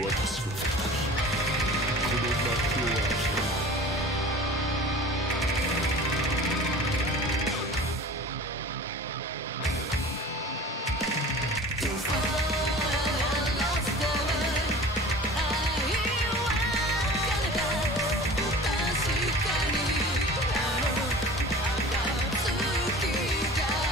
What's good?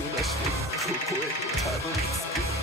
をなしてここへたどり着く。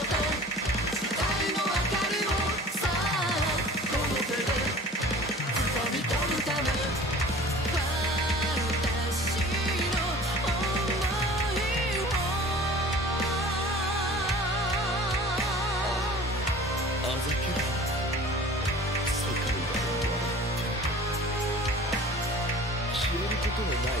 消えることのない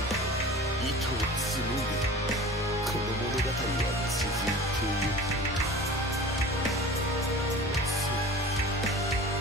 糸を紡いでこの物語は続いてゆく。そう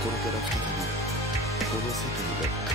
これから再びこの世界が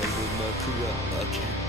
trembled my piranha